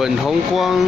粉红光。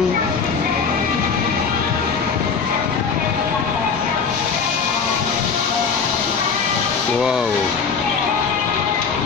哇哦！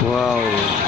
哇哦！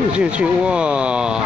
进进去，哇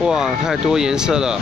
哇，太多颜色了，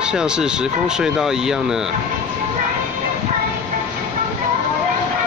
像是时空隧道一样呢。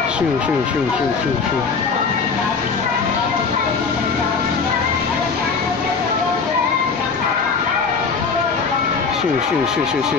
咻咻咻咻咻咻，咻咻咻咻咻。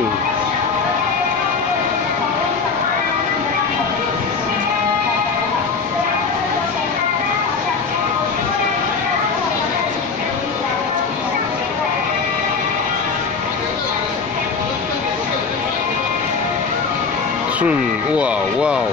Hmm, wow, wow.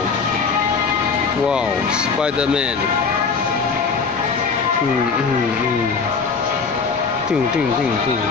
Wow, Spider-Man. Hmm, hmm, hmm. Ding, ding, ding, ding.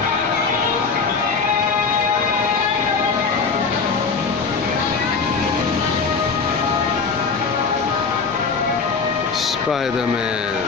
Spider-Man.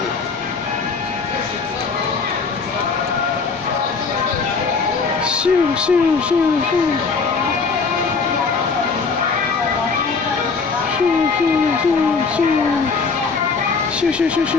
Shoo, shoo, shoo, shoo. 咻咻咻咻咻咻咻。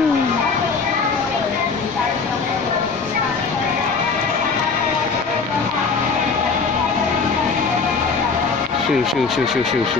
咻咻咻咻咻咻。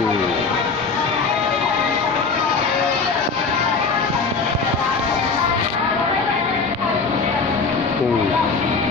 哦，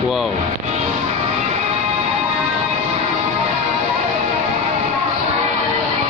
哇哦！